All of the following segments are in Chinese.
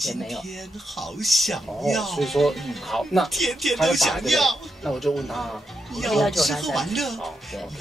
前没有。天好想哦要，，所以说好，那天天都想要，那我就问他，要吃喝玩乐，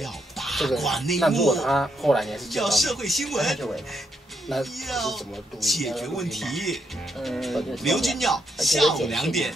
要八这个卦内那如果幕，他后来你还是要，社会新闻要是怎么解决问？题。呃，刘君要下午两点，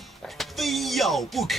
非要不可。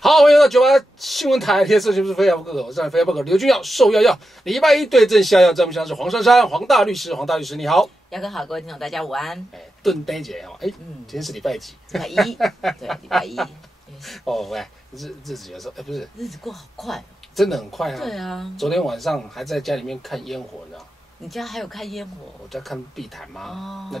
好，欢迎来到九八新闻台，天色就是非要不可，我是非要不可刘君耀，受要要，礼拜一对症下药，咱们相是黄珊珊，黄大律师，黄大律师你好，耀哥好，各位听众大家午安。哎，顿呆姐哦，哎，嗯今，天是礼拜几？礼拜一，对，礼拜一，哦，喂，日日子有时候，哎，不是，日子过好快哦。真的很快啊。对啊，昨天晚上还在家里面看烟火呢，你家还有看烟火？我在看碧潭嘛哦。那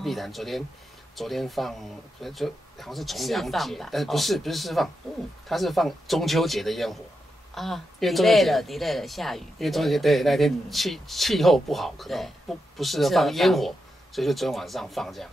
碧潭昨天昨天放，昨昨好像是重阳节但是不是不是释放，嗯。它是放中秋节的烟火。啊因为中秋节，delay 了，delay 了，下雨。因为中秋节对。那天嗯。气气候不好，可能不不适合放烟火，所以就昨天晚上放这样。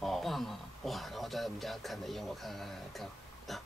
哦，棒哦。哇，然后在我们家看的烟火，看看看看，啊，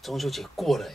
中秋节过了哎，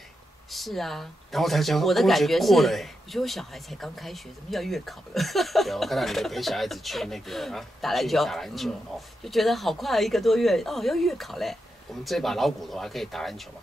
是啊，然后才讲我的感觉是过了哎，我觉得我小孩才刚开学，怎么要月考了？对，我看到你就陪小孩子去那个啊 打篮球打篮球嗯哦。就觉得好快，一个多月哦，要月考嘞。我们这把老骨头还可以打篮球吗？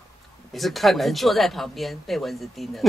你是看篮球坐在旁边被蚊子叮的，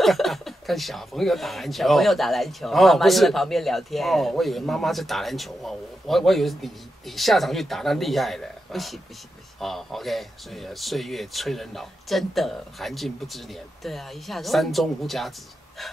看小朋友打篮球？小朋友打篮球，哦妈妈在旁边聊天。哦，我以为妈妈在打篮球哦，我我我以为你你下场去打那厉害的。不行不行，哦，OK，所以岁月催人老，真的。寒尽不知年，对啊，一下子山中无甲子。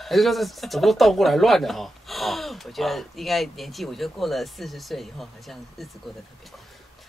哎，就是怎么都倒过来乱的哈。哦，我觉得应该年纪，我觉得过了四十岁以后，好像日子过得特别快，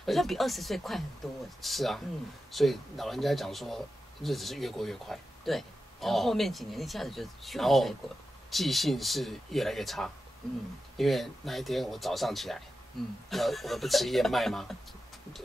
好像比二十岁快很多。是啊，嗯，所以老人家讲说，日子是越过越快，对。然后后面几年一下子就咻然后飞过了。记性是越来越差。嗯因为那一天我早上起来，嗯，我我不吃燕麦吗？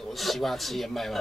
我习惯吃燕麦嘛，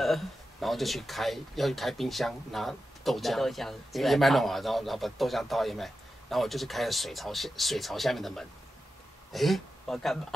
然后就去开要去开冰箱拿豆浆，拿豆浆，因为燕麦弄完，然后然后把豆浆倒到燕麦，然后我就是开了水槽下水槽下面的门。诶，我要干嘛？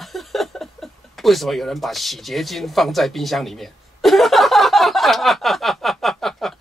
为什么有人把洗洁精放在冰箱里面？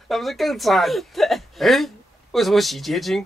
那不是更惨？对。哎，为什么洗洁精？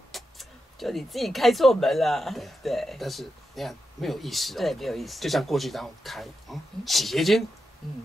就你自己开错门了。对对但是你看没有意思哦，对，没有意思。就像过去然后开嗯洗洁精嗯，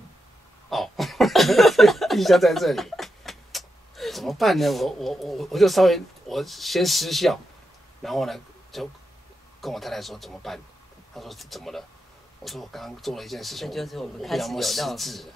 哦，冰箱在这里，怎么办呢？我我我我就稍微我先失笑，然后呢就跟我太太说怎么办？她说怎么了？我说我刚刚做了一件事情，这就是我们我开始有那种智了。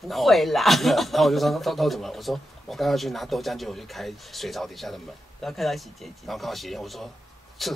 不会啦，然后我就说他他怎么了？我说我刚刚去拿豆浆，结果我就开水槽底下的门，不要看到洗洁精然。后看到洗洁精，我说这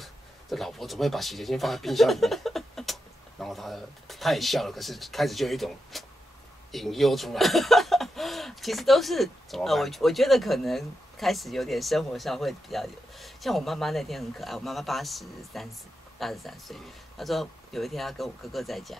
这老婆怎么会把洗洁精放在冰箱里面？然后他他也笑了，可是开始就有一种隐忧出来，其实都是呃，我？我觉得可能开始有点生活上会比较有，像我妈妈那天很可爱，我妈妈八十三十八十三岁，她说有一天她跟我哥哥在家，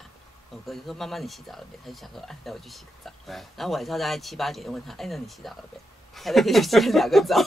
我哥就说妈妈你洗澡了没？她就想说哎带我去洗个澡，哎，然后晚上大概七八点就问她哎那你洗澡了没？她那天就洗了两个澡，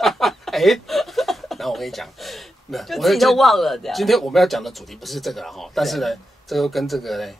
哎，然后我跟你讲，没有，我就自己都忘了这样。今天我们要讲的主题不是这个了哈，但是呢，这个跟这个呢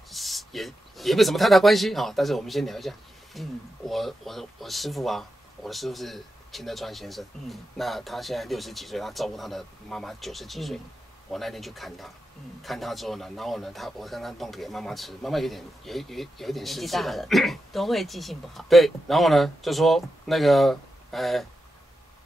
也也没什么太大关系啊。但是我们先聊一下，嗯。我我我师傅啊，我的师傅是秦德川先生，嗯。那他现在六十几岁，他照顾他的妈妈九十几岁。嗯。我那天去看他，嗯，看他之后呢，然后呢，他我看他弄给妈妈吃，妈妈有点有有有一点年失智了，纪大了。都会记性不好。对，然后呢就说那个，呃，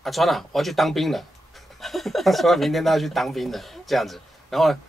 阿川啊，我要去当兵了，他说明天他要去当兵了，这样子，然后呢，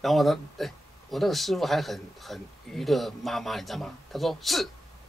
然后呢，哎，我那个师傅还很很愚的妈妈，你知道吗？他说是，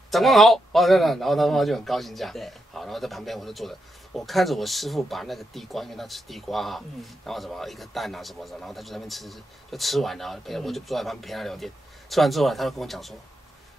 长官好，哦，这样，然后他妈妈就很高兴这样，对，好，然后在旁边我就坐着，我看着我师傅把那个地瓜，因为他吃地瓜啊、嗯。然后什么一个蛋啊什么的，然后他就在那边吃，就吃完了，陪嗯我就坐在旁边陪他聊天。吃完之后啊，他就跟我讲说：“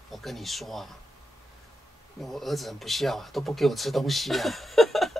我跟你说啊，我儿子很不孝啊，都不给我吃东西啊。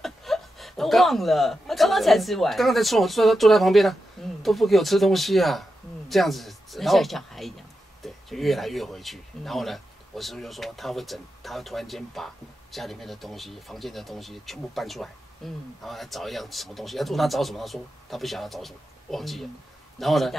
都我忘了，他刚刚才吃完。刚刚才吃完，我坐坐在旁边呢、嗯。都不给我吃东西啊，嗯，这样子，然后像小孩一样。对，就越来越回去。嗯然后呢，我师傅就说他会整，他会突然间把家里面的东西、房间的东西全部搬出来，嗯，然后来找一样什么东西。要问他找什么，他说他不晓得要找什么，忘记了。嗯然后呢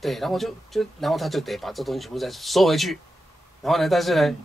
对，然后就就然后他就得把这东西全部再收回去，然后呢，但是呢，嗯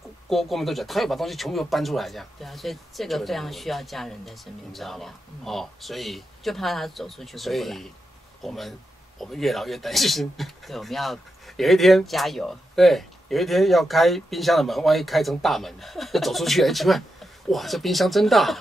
过过过没多久，他又把东西全部又搬出来，这样对啊，所以这个非常需要家人在身边你知道吗照料。？嗯，哦，所以就怕他走出去所回不来。以我们我们越老越担心，对，我们要 有一天加油。对有一天要开冰箱的门，万一开成大门，就走出去了，奇怪，哇，这冰箱真大啊！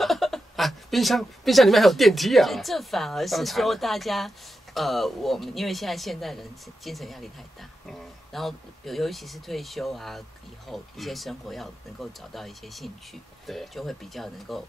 啊冰箱冰箱里面还有电梯啊！这反而是说大家，呃，我们因为现在现代人精神压力太大，嗯，然后尤尤其是退休啊以后，一些生活要能够找到一些兴趣，对，就会比较能够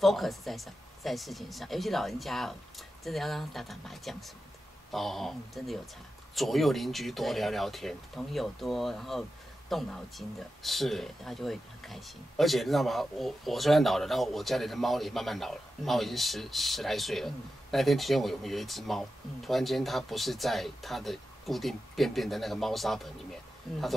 focus 在上在事情上，尤其老人家哦，真的要让他打打麻将什么的，哦，真的有差。左右邻居多聊聊天，朋友多，然后动脑筋的，是，他就会很开心。而且你知道吗？我我虽然老了，然后我家里的猫也慢慢老了，猫已经十十来岁了。那天天我有有一只猫，突然间它不是在它的固定便便的那个猫砂盆里面，它突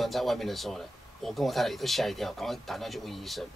然在外面的时候呢，我跟我太太也都吓一跳，赶快打电话去问医生，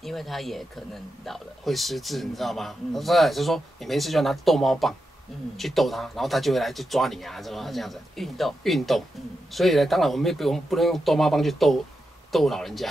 因为它也可能老了，会失智，你知道吗？他说是说你没事就要拿逗猫棒。嗯，去逗它，然后它就会来去抓你啊，什么？这样子运动运动，嗯，所以呢，当然我们也不用不能用逗猫棒去逗逗老人家，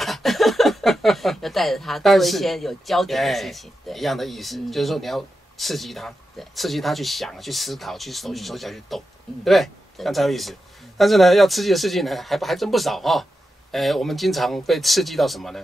要带着它 做一些有焦点的事情，对，一样的意思，就是说你要刺激它，对，刺激它去想、去思考、去手手脚去动，对不对？这样才有意思。但是呢，要刺激的事情呢，还还真不少哈。哎，我们经常被刺激到什么呢？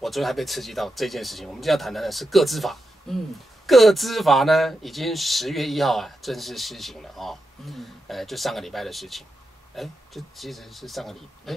我昨天还被刺激到这件事情。我们今天要谈的呢是个资法，嗯。个资法呢，已经十月一号啊正式施行了哦。嗯，呃，就上个礼拜的事情，哎，就其实是上个礼，哎，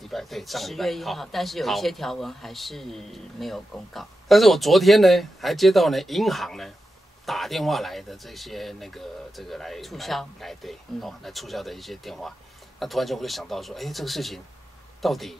礼拜对上个礼拜。十月一号，但是有一些条文还是没有公告。但是我昨天呢，还接到呢银行呢打电话来的这些那个这个来促销来对哦来促销的一些电话，那突然间我就想到说，哎，这个事情到底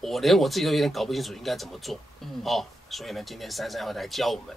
我连我自己都有点搞不清楚应该怎么做。嗯，哦，所以呢，今天珊珊要来教我们。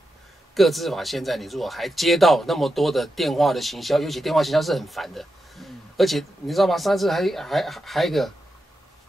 个资法现在，你如果还接到那么多的电话的行销，尤其电话行销是很烦的。嗯。而且你知道吗？上次还还还一个，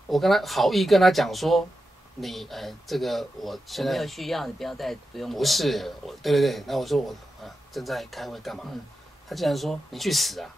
我跟他好意跟他讲说，你呃这个我现在没有需要，你不要再不用。不是我，对对对。那我说我啊正在开会干嘛？他竟然说你去死啊！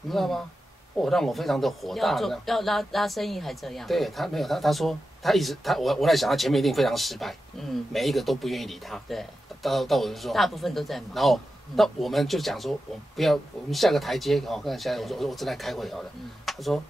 你知道吗？哦，让我非常的火大。要要拉拉生意还这样？对他没有他他说他一直他我我在想他前面一定非常失败。嗯。每一个都不愿意理他。对。到到我就说，大部分都在忙。然后，那我们就讲说，我不要，我们下个台阶哦。刚才下来，我说，我说我正在开会，好的。他说，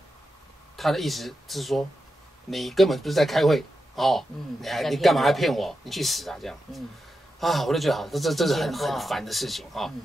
他的意思是说，你根本不是在开会哦。嗯。你还你干嘛还骗我？你去死啊！这样。嗯。啊，我就觉得好，这这这是很很烦的事情哈。嗯。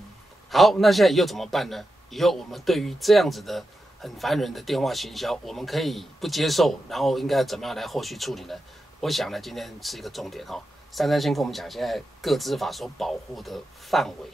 好，那现在以后怎么办呢？以后我们对于这样子的很烦人的电话行销，我们可以不接受，然后应该怎么样来后续处理呢？我想呢，今天是一个重点哈。珊珊先跟我们讲，现在个资法所保护的范围。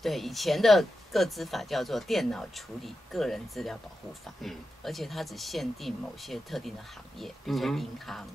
对，以前的个资法叫做《电脑处理个人资料保护法》，嗯，而且它只限定某些特定的行业，比如说银行，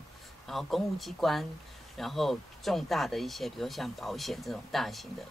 然后公务机关，然后重大的一些，比如像保险这种大型的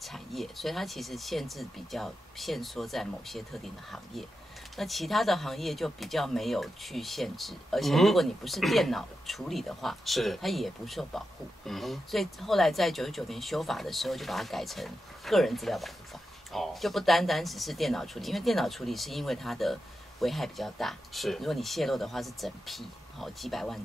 产业，所以它其实限制比较限缩在某些特定的行业。那其他的行业就比较没有去限制，而且如果你不是电脑处理的话，是它也不受保护。嗯所以后来在九十九年修法的时候，就把它改成个人资料保护法。哦，就不单单只是电脑处理，因为电脑处理是因为它的危害比较大。是，如果你泄露的话，是整批好几百万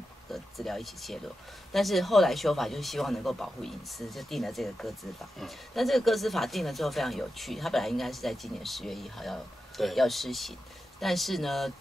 的资料一起泄露。但是后来修法就是希望能够保护隐私，就定了这个个资法。嗯，但这个个资法定了之后非常有趣，它本来应该是在今年十月一号要对要施行。但是呢，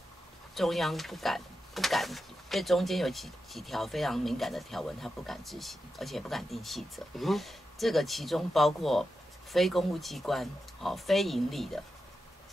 中央不敢不敢，这中间有几几条非常敏感的条文，他不敢执行，而且不敢定细则。嗯，这个其中包括非公务机关，哦，非盈利的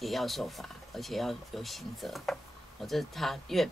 也要受罚，而且要有刑责。哦，这是他因为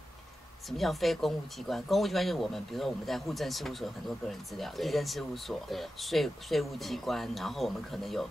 什么叫非公务机关？公务机关就是我们，比如说我们在户政事务所有很多个人资料，地震事务所、税税务机关，然后我们可能有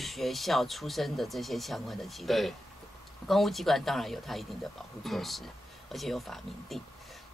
学校出身的这些相关的机构。对。公务机关当然有它一定的保护措施，而且有法明定。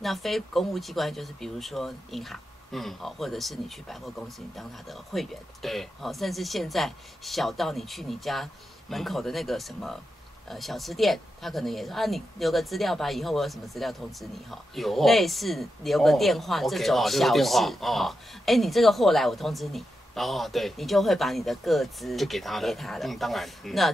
那非公务机关就是比如说银行，嗯，好，或者是你去百货公司，你当他的会员，对，好，甚至现在小到你去你家门口的那个什么呃小吃店，他可能也说啊，你留个资料吧，以后我有什么资料通知你哈，有类似留个电话这种小事啊，哎，你这个货来我通知你，哦，对，你就会把你的个资就给他给他的，嗯，当然，那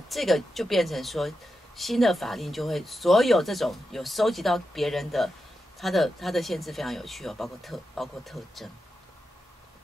这个就变成说。新的法令就会所有这种有收集到别人的，它的它的限制非常有趣哦，包括特包括特征，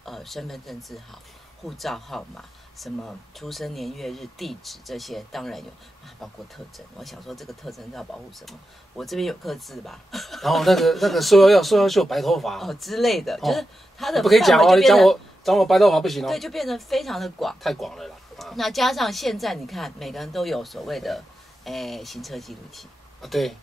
呃，身份证字号、护照号码，什么出生年月日、地址这些，当然有啊，包括特征。我想说这个特征要保护什么？我这边有刻字吧，然后那个那个受邀要说要秀白头发，哦之类的，哦就是他的不可以讲哦，你讲我讲我白头发不行哦对，，就变得非常的广。太广了啦啊那加上现在你看，每个人都有所谓的诶行车记录器，啊对，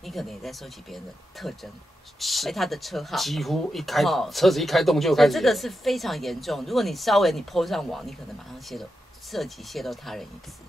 你可能也在收集别人的特征，是。哎，他的车号。几乎一开哦。车子一开动就所以这个是非常严重。如果你稍微你 PO 上网，你可能马上泄露涉及泄露他人隐私，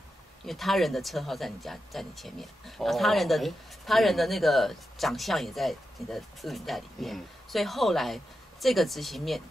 因为他人的车号在你家在你前面，哦他人的哎他人的那个长相也在你的录影带里面。嗯。所以后来这个执行面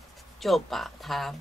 就把他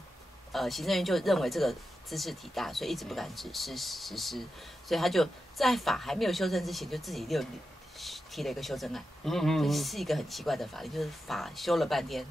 呃行政院就认为这个姿势体大，所以一直不敢实施实施，所以他就在法还没有修正之前，就自己又提了一个修正案。这嗯嗯嗯是一个很奇怪的法律，就是法修了半天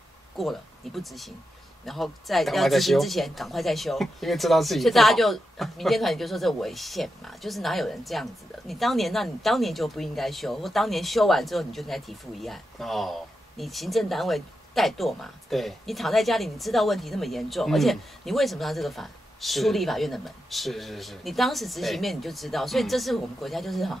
过了，你不执行，然后在要执行之前赶快再修，因为知道自己所以，大家就民间团体就说这违宪嘛，就是哪有人这样子的？你当年那你当年就不应该修，或当年修完之后你就应该提复议案，哦，你行政单位怠惰嘛，对，你躺在家里，你知道问题那么严重，嗯。而且你为什么让这个法？是。出立法院的门？是是是，你当时执行面你就知道，所以嗯。这是我们国家就是哈，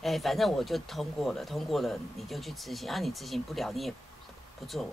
哎，反正我就通过了，通过了你就去执行。啊，你执行不了你也不作为，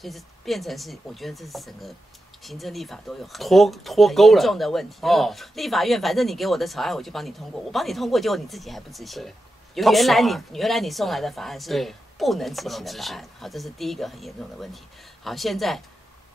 所以这变成是我觉得这是整个行政立法都有很脱脱钩很严了重的问题。哦，立法院反正你给我的草案我就帮你通过，我帮你通过，结果你自己还不执行。对。原来你原来你送来的法案是对，不能执行的法案。好，这是第一个很严重的问题。好，现在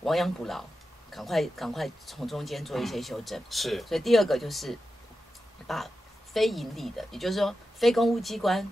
亡羊补牢，赶快赶快从中间做一些修正。是所以第二个就是把非盈利的，也就是说非公务机关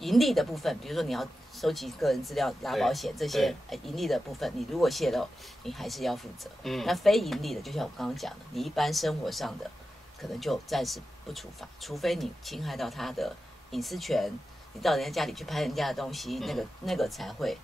盈利的部分，比如说你要收集个人资料、拿保险这些呃盈利的部分，你如果泄露，你还是要负责。嗯那非盈利的，就像我刚刚讲的，你一般生活上的可能就暂时不处罚，除非你侵害到他的隐私权，你到人家家里去拍人家的东西，那个那个才会。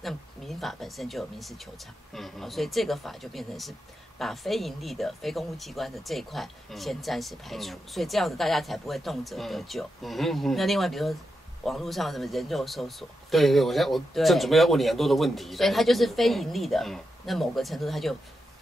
那民法本身就有民事求偿。嗯哦，嗯，所以这个法就变成是把非盈利的非公务机关的这一块先暂时排除，嗯。所以这样子大家才不会动辄得咎。嗯嗯嗯，那另外，比如说网络上什么人肉搜索，对对，我现在我正准备要问你很多的问题，所以它就是非盈利的，嗯。那某个程度它就，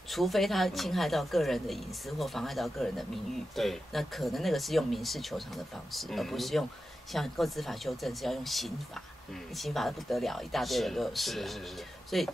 除非它侵害到个人的隐私或妨碍到个人的名誉，对，那可能那个是用民事求偿的方式，嗯。而不是用像个资法修正是要用刑法，嗯，刑法的不得了，一大堆人都有事啊是是是。是，所以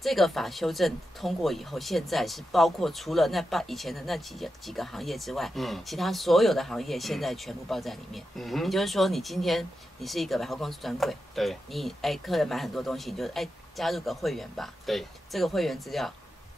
这个法修正通过以后，现在是包括除了那八以前的那几几个行业之外，嗯其他所有的行业现在全部包在里面。嗯，也就是说，你今天你是一个百货公司专柜，对你哎客人买很多东西，你就哎加入个会员吧，对。这个会员资料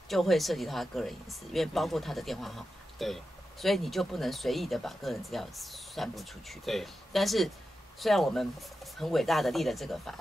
就会涉及到他个人隐私，因为包括他的电话号码，对所以你就不能随意的把个人资料散布出去。对，但是虽然我们很伟大的立了这个法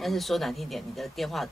但是说难听点，你的电话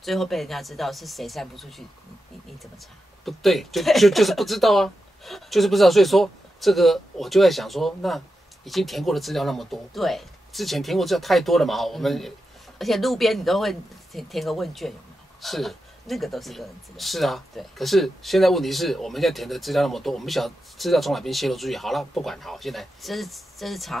最后被人家知道是谁散布出去，你你你怎么查？不对，就就就是不知道啊，就是不知道，所以说这个我就在想说，那已经填过的资料那么多，对，之前填过资料太多了嘛，我们嗯而且路边你都会填填个问卷，有没有？是那个都是个人资料。是啊，对可是现在问题是我们现在填的资料那么多，我们不晓得资料从哪边泄露出去。好了，不管好，现在这是这是茶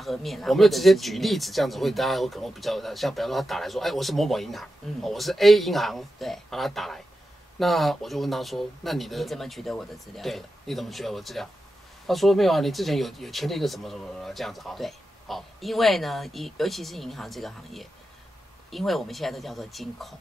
和面啦。我们就直接举例子，这样子会嗯大家会可能会比较像，比方说他打来说，哎，我是某某银行，嗯哦，我是 A 银行，对，让他打来，那我就问他说，那你的你怎么取得我的资料？对，你怎么取得我的资料？他说没有啊，你之前有有签了一个什么什么什么这样子，哈，对好，因为呢，以尤其是银行这个行业，因为我们现在都叫做金控，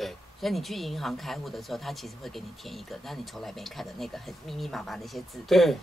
对，所以你去银行开户的时候，他其实会给你填一个，那你从来没看的那个很密密麻麻那些字，对。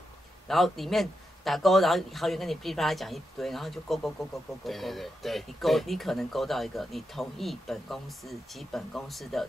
然后里面打勾，然后行员跟你噼里啪啦讲一堆，然后就勾勾勾勾勾勾勾对对，对对，你勾你可能勾到一个你同意本公司及本公司的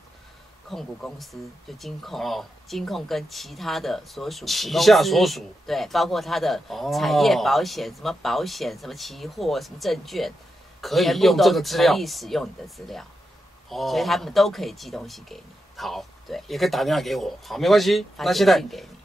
控股公司，就金控，哦，金控跟其他的所属旗下所属。对，包括它的哦产业保险、什么保险、什么期货、什么证券，可以用全部都这个资料。可以使用你的资料，哦，所以他们都可以寄东西给你，好，对，也可以打电话给我，好，没关系。那现在给你。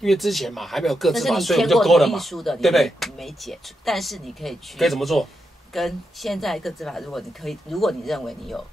因为之前嘛还没有各自法，但是你所以我们就多了嘛，对不对没？解除，但是你可以去可以怎么做？跟现在各自法，如果你可以，如果你认为你有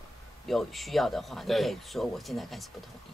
有需要的话，你可以说我现在开始不同意，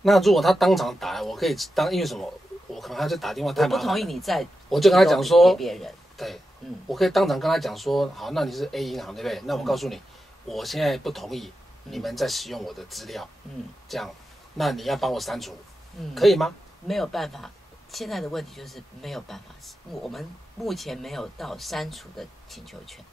那如果他当场打来，我可以当因为什么？我可能还是打电话太我不同意你再我就跟他讲给说，别人，对，嗯，我可以当场跟他讲说，好，那你是 A 银行对不对？那我告诉你，我现在不同意你们在使用我的资料，嗯这样，那你要帮我删除，嗯，可以吗？没有办法。现在的问题就是没有办法，我们目前没有到删除的请求权。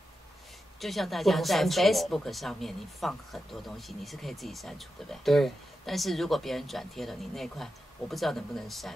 就像大家在 Facebook 上面，你放很多东西，你是可以自己删除，对不对？对。但是如果别人转贴了你那块，我不知道能不能删。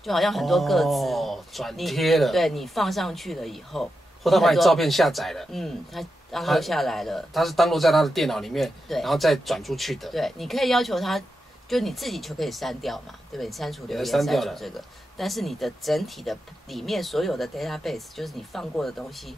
就好像很多个字转贴了，对你放上去了以后，或他把你照片下载了，嗯，他当录下来了，他是登录在他的电脑里面，对，然后再转出去的。对，你可以要求他，就你自己就可以删掉嘛，对不对？删除留言，删除这个。但是你的整体的里面所有的 database，就是你放过的东西，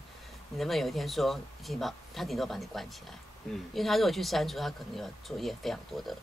你能不能有一天说，请把他顶多把你关起来？嗯，因为他如果去删除，他可能有作业非常多的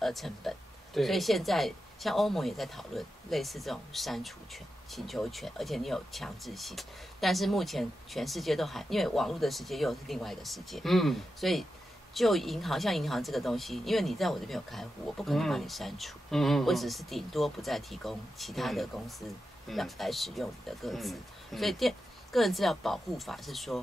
呃成本。对，所以现在。像欧盟也在讨论类似这种删除权、请求权，而且你有强制性。但是目前全世界都还因为网络的世界又是另外一个世界，嗯，所以就银行像银行这个东西，因为你在我这边有开户，我不可能帮你删除，嗯嗯，我只是顶多不再提供其他的公司来来使用你的个资。所以电个人资料保护法是说，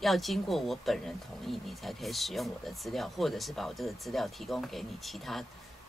要经过我本人同意，你才可以使用我的资料，或者是把我这个资料提供给你其他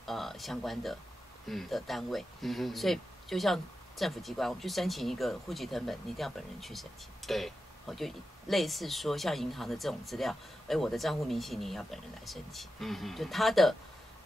呃相关的。的单位，所以就像政府机关，我们去申请一个户籍成本，你一定要本人去申请。对，哦，就类似说像银行的这种资料，哎，我的账户明细你也要本人来申请。嗯嗯，就他的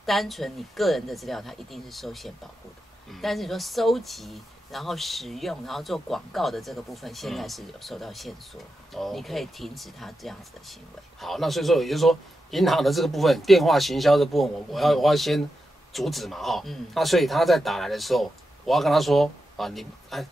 单纯你个人的资料，他一定是受限保护的。嗯，但是你说收集，然后使用，然后做广告的这个部分，现在是有受到限缩。哦，你可以停止他这样子的行为。好，那所以说也就是说，银行的这个部分，电话行销的部分，我我要我要先。阻止嘛，哈，嗯，那所以他在打来的时候，我要跟他说啊，你哎，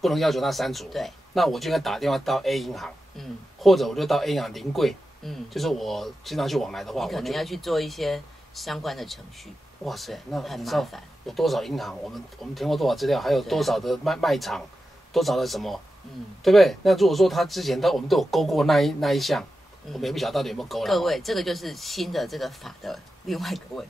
不能要求他删除，对，那我就应该打电话到 A 银行，嗯，或者我就到 A 银行临柜，嗯，就是我经常去往来的话，你可能要去做一些相关的程序。哇塞，那很麻烦。有多少银行？我们我们填过多少资料？还有多少的卖卖场？多少的什么？嗯，对不对？那如果说他之前他我们都有勾过那一那一项，我们也不晓得到底有没有勾了。各位，这个就是新的这个法的另外一个问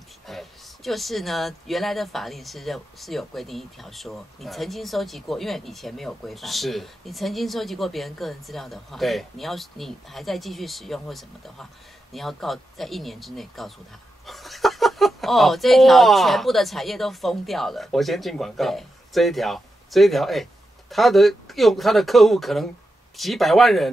题。哎。就是呢，原来的法令是认是有规定一条，说你曾经收集过，因为以前没有规范，是你曾经收集过别人个人资料的话，对，你要你还在继续使用或什么的话，你要告在一年之内告诉他。哦，这一条全部的产业都封掉了。我先进广告，这一条这一条，哎，他的用他的客户可能几百万人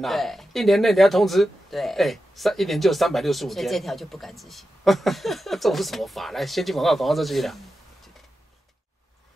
呐，对，一年内你要通知，对，哎，三一年就三百六十五天，所以这条就不敢执行。这种是什么法？来，先进广告，广告再继续聊。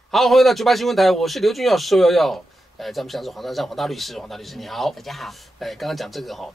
好，欢迎到九八新闻台，我是刘俊耀，收耀耀。哎，在我们现场是黄山上黄大律师，黄大律师你好，大家好。哎，刚刚讲这个哈，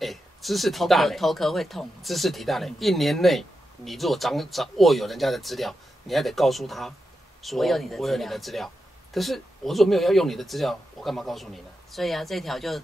哎，知识提大嘞，头壳会痛。知识提大嘞，一年内你如果掌掌握有人家的资料，你还得告诉他，说我有你的，我有你的资料。可是我如果没有要用你的资料，我干嘛告诉你呢？所以啊，这条就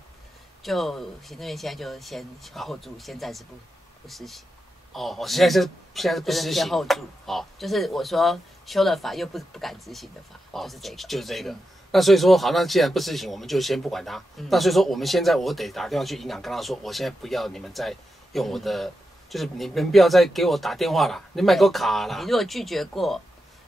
就行政院现在就先 hold 住，先暂时不不实行。哦，我现在是现在是不实行，先后住。哦，就是我说修了法又不不敢执行的法，就是这个，就是这个。那所以说，好，那既然不执行，我们就先不管它。那所以说，我们现在我得打电话去银行跟他说，我现在不要你们再用我的，就是你们不要再给我打电话了，你买个卡了。你如果拒绝过，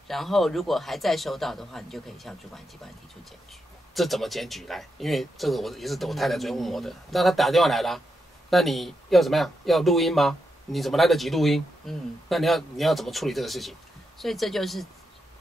然后如果还在收到的话，你就可以向主管机关提出检举。这怎么检举来？因为这个我也是我太太追问我的，那他打电话来了，那你要怎么样？要录音吗？你怎么来得及录音？嗯，那你要你要怎么处理这个事情？所以这就是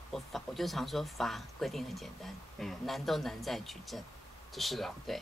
我法，我就常说法规定很简单，嗯，难都难在举证。这是啊，对，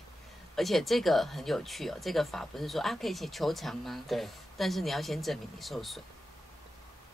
而且这个很有趣哦。这个法不是说啊可以请求偿吗？对，但是你要先证明你受损。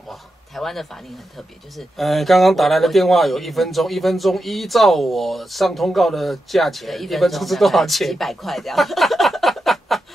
哇，台湾的法令很特别，就是呃，刚刚打来的电话有一分钟，一分钟依照我上通告的价钱，一分钟是多少钱？几百块这样。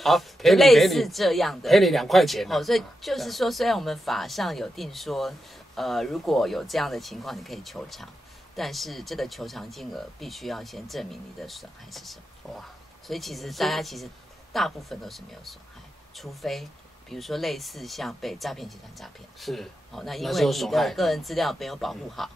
好，赔你类似这样的，赔你两块钱。哦，所以就是说，虽然我们法上有定说，呃，如果有这样的情况，你可以求偿，但是这个求偿金额必须要先证明你的损害是什么。哇，所以其实大家其实大部分都是没有损害，除非比如说类似像被诈骗集团诈骗，是，好，那因为你的个人资料没有保护好。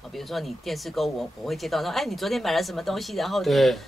啊，比如说你电视购物，我会接到说，哎，你昨天买了什么东西？然后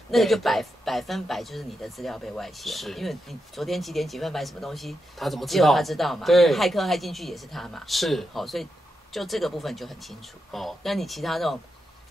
那个就百百分百就是你的资料被外泄，因为你昨天几点几分买什么东西，他怎么只有他知道嘛？对，骇客骇进去也是他嘛？是，好，所以就这个部分就很清楚。哦，那你其他这种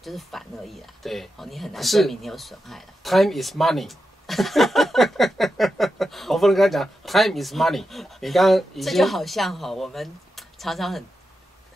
就是反而已啦。对，哦，你很难证明你有损害了。Time is money。我不能跟他讲，Time is money。你刚刚这就好像哈，我们常常很。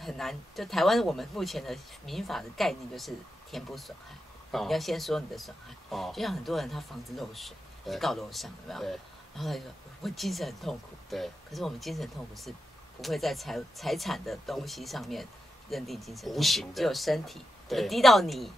很难。就台湾我们目前的民法的概念就是填补损害，哦你要先说你的损害。哦，就像很多人他房子漏水，就告楼上，有没有？对然后他就说我精神很痛苦，对可是我们精神痛苦是不会在财财产的东西上面认定精神痛苦无形的只有身体，对就滴到你，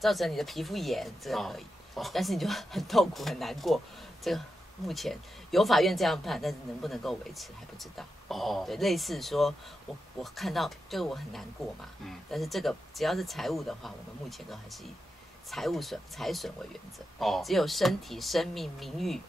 造成你的皮肤炎，这个可以，但是你就很痛苦很难过。这个目前有法院这样判，但是能不能够维持还不知道。哦，对，类似说我我看到就是我很难过嘛，嗯但是这个只要是财务的话，我们目前都还是以财务损财损为原则。哦只有身体、生命、名誉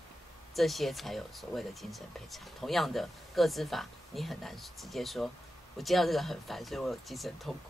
这些才有所谓的精神赔偿。同样的，各资法你很难直接说，我接到这个很烦，所以我有精神痛苦，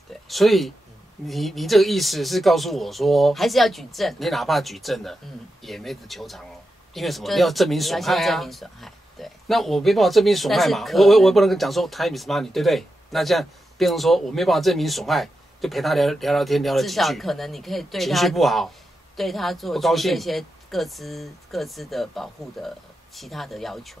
对所以你你这个意思是告诉我说，还是要举证。你哪怕举证了，嗯，也没得求偿哦，因为什么？你要证明损害啊证明。损害，对，那我没办法证明损害嘛我我我也不能跟讲说 time is money，对不对？那这样变成说我没办法证明损害，就陪他聊聊聊天，聊了至几句，少可能你可以对情绪不好，对他做不高兴出这些各自各自的保护的其他的要求，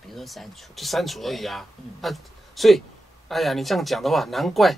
比如说删除。就删除而已啊。嗯啊，所以，哎呀，你这样讲的话，难怪，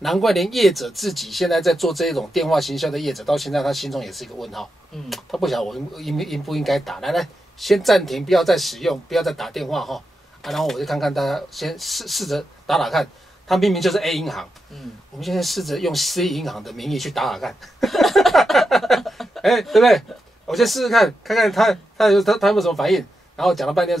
难怪连业者自己现在在做这种电话行销的业者，到现在他心中也是一个问号，嗯，他不晓得我应应应不应该打。来来，先暂停，不要再使用，不要再打电话哈。啊，然后我就看看大家先试试着打打看，他明明就是 A 银行，嗯，我们现在试着用 C 银行的名义去打打看，哎，对不对？我先试试看，看看他他有他他有没有什么反应。然后讲了半天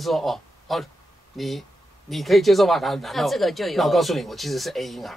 说，哦哦，你你可以接受吗？然后然那后这个就有那我告诉你，我其实是 A 银行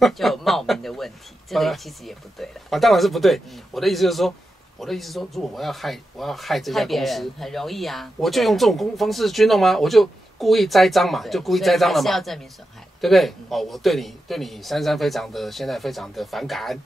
嗯就有冒名的问题，这个其实也不对了。啊，当然是不对嗯。我的意思就是说，我的意思说，如果我要害我要害这家公司，很容易啊，我就用这种公方式去弄吗？我就故意栽赃嘛，就故意栽赃了嘛是要，证明损害。对不对嗯？哦，我对你对你珊珊非常的现在非常的反感。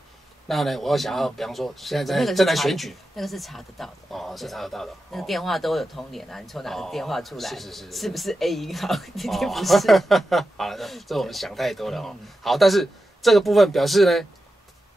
那呢，我要想要，比方说现在在正在选举，那个是查得到的，哦，是查得到的。那个哦电话都有通联啊，你从哪个电话出来，是是是是不是 A 银行？一定哦不是。好了，那这我们想太多了哦嗯。好，但是这个部分表示呢，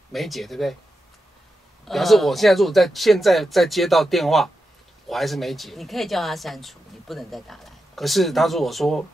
没解，对不对？表示我现在如果在现在在接到电话，我还是没解。你可以叫他删除，你不能再打来。可是他如果说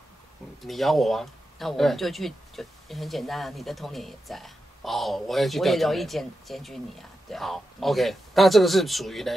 嗯你咬我啊，那我们就去，就很简单啊，你的通联也在啊，哦，我也去我也容易检检举你啊，对啊。好嗯，OK，那这个是属于呢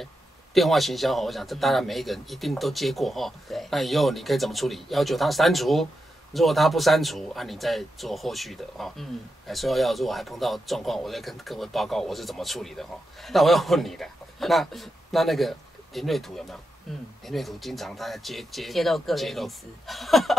电话行销哈，我想这当然每一个人一定都接过哈。对，那以后你可以怎么处理？要求他删除，如果他不删除，啊，你再做后续的哈。嗯，哎，所以要如果还碰到状况，我再跟各位报告我是怎么处理的哈。那我要问你的，那那那个林瑞图有没有？嗯，林瑞图经常他在接接揭露个揭露人隐私，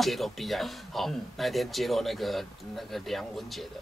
揭露弊案，好、嗯那一天揭露那个那个梁文杰的，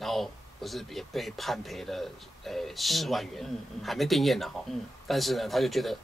然后不是也被判赔了呃十万元，嗯嗯还没定验呢哈。嗯。但是呢，他就觉得，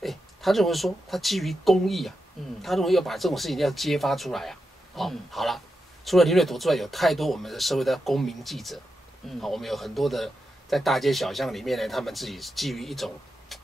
哎，他认为说他基于公益啊，嗯。他认为要把这种事情要揭发出来啊。好、嗯。好了，除了林瑞图之外，有太多我们的社会的公民记者，嗯。好，我们有很多的在大街小巷里面呢，他们自己基于一种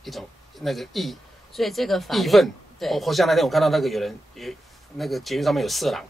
一种那个义所以这个义愤，对。或或像那天我看到那个有人有那个节目上面有色狼，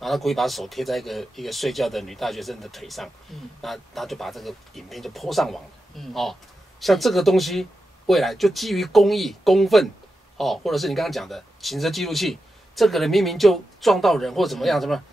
然后他故意把手贴在一个一个睡觉的女大学生的腿上，嗯。那他就把这个影片就泼上网了。嗯。哦，像这个东西，未来就基于公益、公愤，哦，或者是你刚刚讲的行车记录器，这个人明明就撞到人或怎么样，怎么样，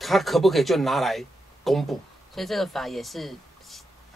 他可不可以就拿来公布？所以这个法也是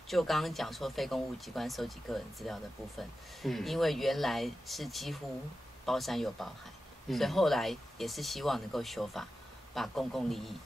就刚刚讲说非公务机关收集个人资料的部分，嗯。因为原来是几乎包山又包海，嗯。所以后来也是希望能够修法，把公共利益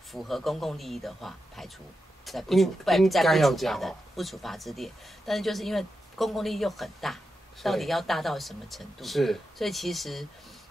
符合公共利益的话排除在不处在在不处罚的不处罚之列，但是就是因为公共利益又很大，到底要大到什么程度？是所以其实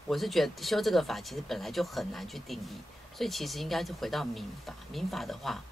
我是觉得修这个法其实本来就很难去定义，所以其实应该是回到民法。民法的话，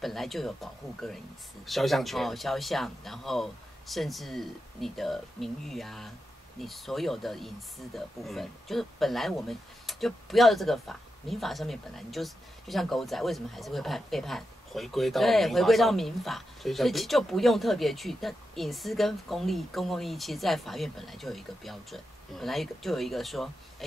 本来就有保护个人隐私，肖像权，哦，肖像，然后甚至你的名誉啊，你所有的隐私的部分，嗯就是本来我们就不要这个法。民法上面本来你就是就像狗仔，为什么还是会判被判？回归到对，回归到民法所以就不用特别去。但隐私跟公利、公共利益，其实在法院本来就有一个标准，嗯本来一个就有一个说，哎，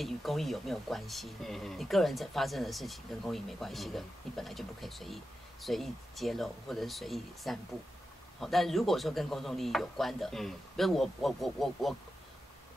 与公益有没有关系？嗯嗯你嗯个人在发生的事情跟公益没关系的嗯，你本来就不可以随意随意揭露或者是随意散布。好，但如果说跟公众利益有关的，嗯比如我我我我我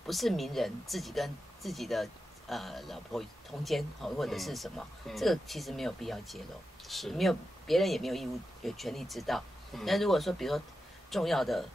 不是名人，自己跟自己的呃老婆通奸好或者是什么，嗯。这个其实没有必要揭露，是。没有别人也没有义务有权利知道。那如果说比如说重要的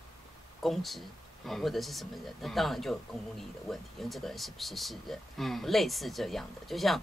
公职。哦嗯。或者是什么人，那当然就有公共利益的问题，因为这个人是不是世人，嗯，类似这样的，就像，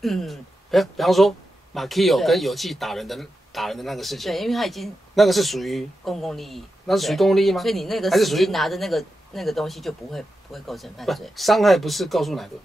嗯，哎，比方说马奎友跟有纪打人的打人的那个事情，对，因为他已经那个是属于公共利益，那是属于公共利益吗？所？以你那个还是属于拿着那个那个东西就不会不会构成犯罪，，伤害不是告诉哪个，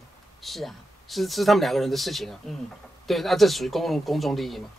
是啊，是是他们两个人的事情啊。嗯，对，那这属于公共公众利益吗？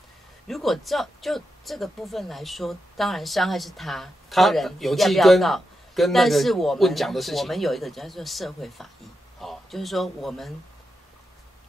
如果照就这个部分来说，当然伤害是他他人有要不要告，跟但是我们问讲的事情，我们有一个叫做社会法益，哦，就是说我们，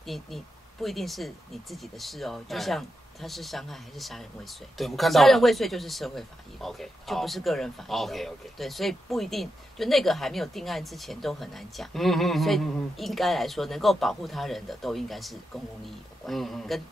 你你不一定是你自己的事哦，就哎像他是伤害还是杀人未遂，对，我们看到杀人未遂就是社会法益，，OK，就不是个人法益了。OK OK，对，所以不一定，就那个还没有定案之前都很难讲。嗯嗯所以应该来说，能够保护他人的都应该是公共利益有关，嗯嗯，跟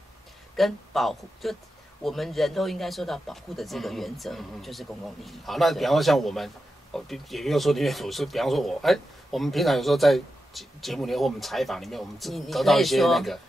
跟保护就我们人都应该受到保护的这个原则就是公共利益。好，那比方说像我们，哦，比也没有说里面主是，比方说我，哎，我们平常有时候在节节目里面或我们采访里面，我们你你得到一些那个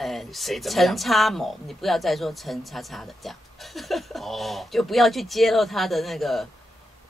呃，谁陈样？叉某，你不要再说陈叉叉的这样，哦，就不要去揭露他的那个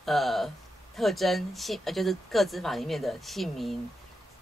呃特征姓，呃就是个资法里面的姓名、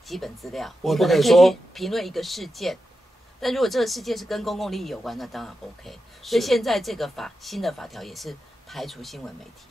基本资料。我不可以说去评论一个事件，但如果这个事件是跟公共利益有关，那当然 OK。所以现在这个法新的法条也是排除新闻媒体，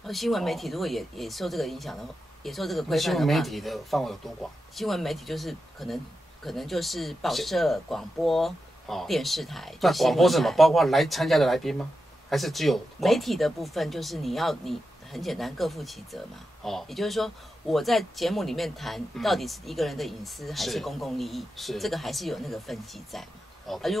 然后新闻媒体如果也、也受这个影响的话，也受这个规范的话，闻媒体的范围有多广？新闻媒体就是可能可能就是报社、广播、哦，电视台。那就广播是什么？包括来参加的来宾吗？还是只有媒体的部分就是你要你很简单，各负其责嘛。哦，也就是说，我在节目里面谈嗯到底是一个人的隐私还是是公共利益，是这个还是有那个分际在嘛。而如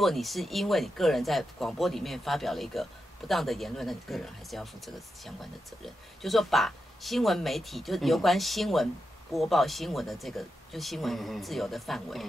果你是因为你个人在广播里面发表了一个不当的言论，那你个人嗯还是要负这个相关的责任。就是说，把新闻媒体就嗯有关新闻播报新闻的这个就新闻自由的范围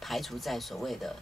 排除在所谓的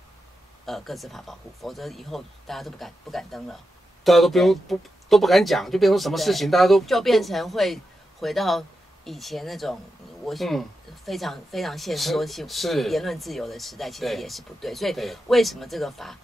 呃各自法保护，否则以后大家都不敢不敢登了。大家都不用不都不敢讲，就变成什么事情大家都就变成会回到以前那种我嗯。非常非常限缩是性是。言论自由的时代，其实也是不对。所以为什么这个法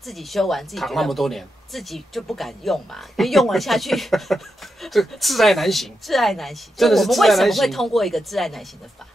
自己修完自己躺那么多年，自己就不敢用嘛？因为用完下去 这挚爱难行。挚爱难行。真的我们为什么会通过一个挚爱难行的法？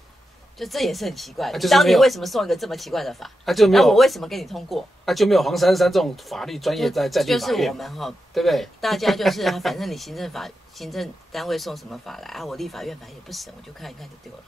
就这也是很奇怪的。啊就是当年为什么送一个这么奇怪的法？啊就没有那我为什么给你通过？啊就没有黄珊珊这种法律专业在在立就是我，们哈，对不对？大家就是 啊反正你行政法行政单位送什么法来啊，我立法院反正也不审，我就看一看就丢了。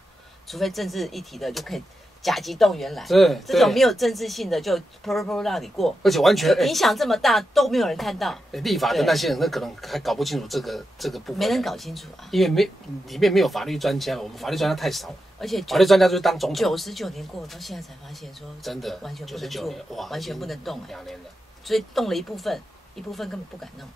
除非政治议题的就可以甲级动员来，对，这种没有，政治性的就噗噗噗让你过，而且完全哎影响这么大都没有人看到，哎立法的那些人，那可能还搞不清楚这个这个部分，没人搞，清楚啊。因为没里面没有法律专家，我们法律专家太少，而且法律专家就是当总统，九十九年过，到现在才发现说真的完全不能做完全不能动哎两年了，所以动了一部分，一部分根本不敢弄，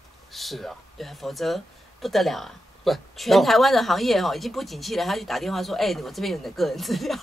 是啊，对啊，否则不得了啊。不，全台湾的行业哈已经不景气了，他就打电话说：“哎、我这边有你的个人资料。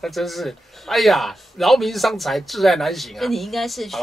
那 真是，哎呀，劳民伤财，志在难行”啊那，你应该是去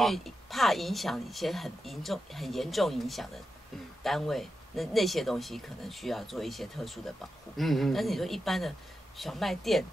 怕影响一些很严重、很严重影响的嗯单位，那那些东西可能需要做一些特殊的保护。嗯嗯，但是你说一般的小卖店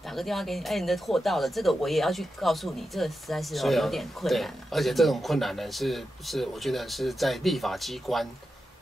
打个电话给你，哎，你的货到了，这个我也要去告诉你，这个实在是有点困难啊。而且这种困难呢，是是我觉得是在立法机关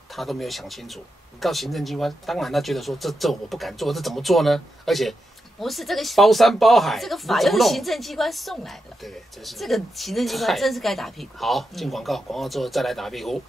他都没有想清楚。你告行政机关，当然他觉得说这这我不敢做，这怎么做呢？而且不是这个包山包海，这个法又是行政机关送来的，对，真是这个行政机关真是该打屁股。好。进广告，广告之后再来打屁股。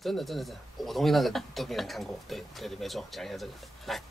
真的，真的，真的，我同意那个都没人看过。对，对对，没错，讲一下这个。来，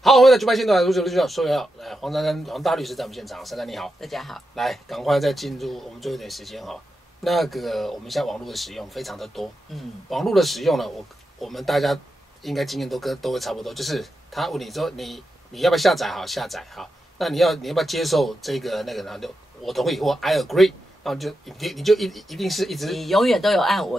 好，回来举办新闻如九六九，说要来黄珊珊黄大律师在我们现场，珊珊你好。大家好，来，赶快再进入，我们最后一点时间哈。那个我们现在网络的使用非常的多，嗯，网络的使用呢，我我们大家应该经验都跟都会差不多，就是他问你说你你要不要下载？好下载好，那你要你要不要接受这个那个，然后就我同意或 I agree，然后就你你就一一定是一直你永远都有按我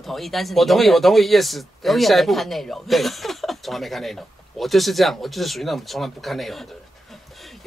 同意，但是我同意我同意 yes，永远没下一步看内容，对，从来没看内容，我就是这样，我就是属于那种从来不看内容的人，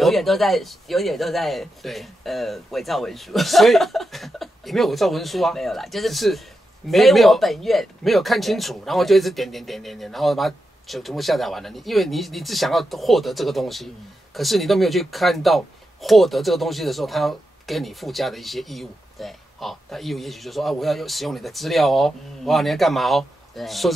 永远都在，永远都在对，呃伪造文书，所以 也没有伪造文书啊，没有啦，就是只是没有本愿，没有看清楚，然后就一直点点点点点，然后把它就全部下载完了。你因为你你只想要获得这个东西，嗯可是你都没有去看到获得这个东西的时候，他要给你附加的一些义务。对好、他义务也许就说啊，我要用使用你的资料哦，嗯哇，你要干嘛哦？对，说实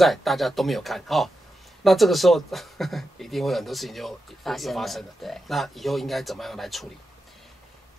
在大家都没有看哈、那这个时候 一定会有很多事情就发生发生了。对。那以后应该怎么样来处理？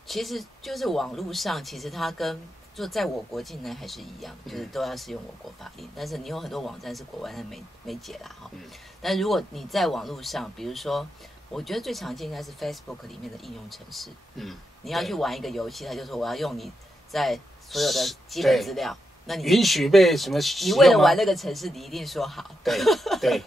其实就是网络上，其实它跟就在我国境内还是一样，就是都要适用我国法令。但是你有很多网站是国外的没没解啦哈。嗯但如果你在网络上，比如说，我觉得最常见应该是 Facebook 里面的应用程式，嗯，你要去玩一个游戏，它就说我要用你在所有的基本资料，那你允许被什么你为了玩那个城市，你一定说好，对对，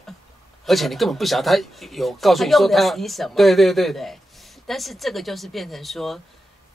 而且你根本不晓得他有告诉你说他的是你什么？对对对对，但是这个就是变成说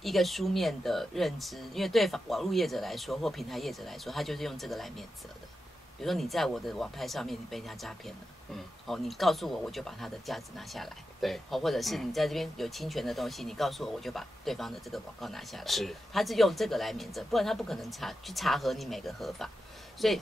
一个书面的认知，因为对网网络业者来说或平台业者来说，他就是用这个来免责的。比如说你在我的网拍上面你被人家诈骗了，嗯，哦，你告诉我，我就把他的价值拿下来，对哦，或者是你在这边有侵权的东西，你告诉我，我就把对方的这个广告拿下来。是他是用这个来免责，不然他不可能查去查核你每个合法，所以。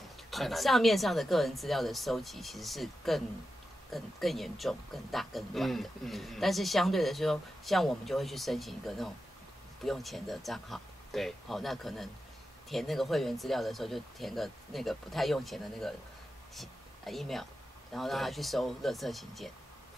上面上的个人资料的收集其实是更更更严重、更大、更乱嗯的。嗯嗯，但是相对的说，像我们就会去申请一个那种不用钱的账号，对好、那可能填那个会员资料的时候，就填个那个不太用钱的那个 email，然后让他去收垃圾信件。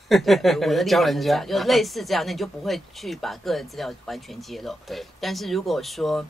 对，我的立教人场是这样，就 类似这样，那你就不会去把个人资料完全揭露。对但是如果说，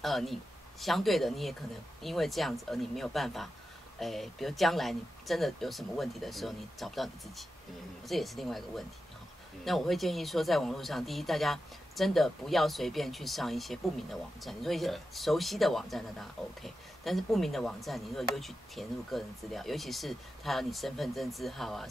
呃，你相对的，你也可能因为这样子而你没有办法，诶，比如将来你真的有什么问题的时候，你找不到你自己，嗯这也是另外一个问题哈嗯。那我会建议说，在网络上，第一，大家真的不要随便去上一些不明的网站。你说一些熟悉的网站，那当然 OK，但是不明的网站，你如果又去填入个人资料，尤其是他有你身份证字号啊、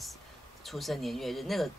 出生年月日，那个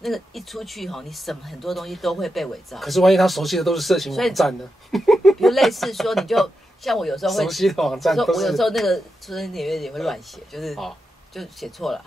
那个一出去哈，你什么很多东西都会被伪造可。是万一他熟悉的都是色情网站呢？比如类似说，你就像我有时候会熟悉的网站我有时候那个出生年月日也会乱写，就是哦。就写错了。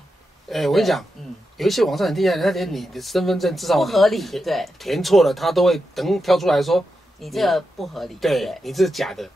哎，我跟你讲，嗯，有一些网站很厉害，他连你的身份证至少不合理，对填错了，他都会等跳出来说，你这个不合理，对你这是假的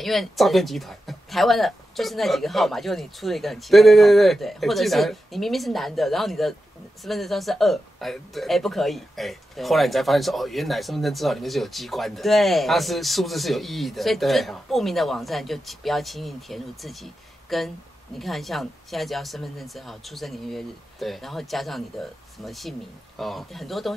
因为 诈骗集团。台湾的就是那几个号码，就是你出了一个很奇怪对对对对对，哎或者是你明明是男的，然后你的身份证上是二，哎对。哎，不可以，哎，后来你才发现说，哦，原来身份证字号里面是有机关的，对，它是数字是有意义的，所以就对。不明的网站就不要轻易填入自己跟你看，像现在只要身份证字号、出生年月日，对。然后加上你的什么姓名，哦，很多东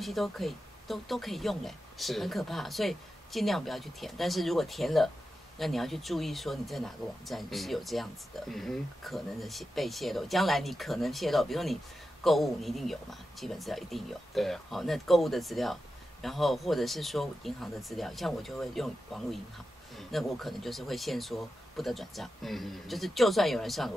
西都可以都都可以用嘞，是。很可怕，所以尽量不要去填。但是如果填了，那你要去注意说你在哪个网站是有这样子的嗯可能的泄被泄露，将来你可能泄露，比如说你购物你一定有嘛，基本资料一定有。哼，对啊，好，那购物的资料，然后或者是说银行的资料，像我就会用网络银行，那我可能就是会限说不得转账，嗯嗯，就是就算有人上了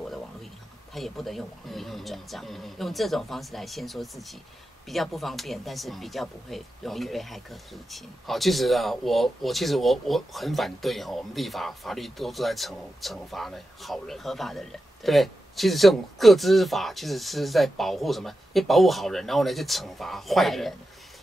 我的网络银行，他也不能用网络银行转账嗯嗯嗯嗯，用这种方式来限说自己，比较不方便，但是比较不会容易被骇客入侵。好，其实啊，我我其实我我很反对哈，我们立法法律都是在惩惩罚呢好人，合法的人，对，其实这种各资法其实是在保护什么？因为保护好人，然后呢去惩罚坏人。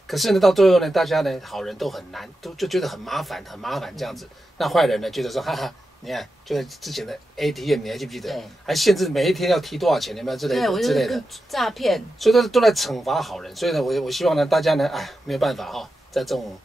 可是呢，到最后呢，大家呢好人都很难，都就觉得很麻烦，很麻烦这样子。那坏人呢，觉得说，哈哈，你看，就是之前的 ATM，你还记不记得对？还限制每一天要提多少钱，有没有之类的之类的？诈骗，所以都都在惩罚好人。所以呢，我我希望呢，大家呢，哎，没有办法哈、在这种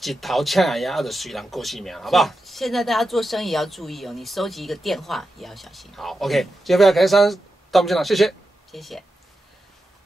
几头呛呀的水狼过性命，好不好？现在大家做生意也要注意哦，你收集一个电话也要小心。好，OK，今天非常感谢三到我们现场，谢谢。谢谢。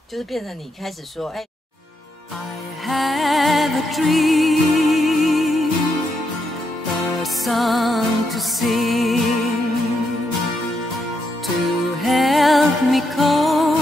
就是变成你开始说，哎，I have a dream, a song to sing, to help me cope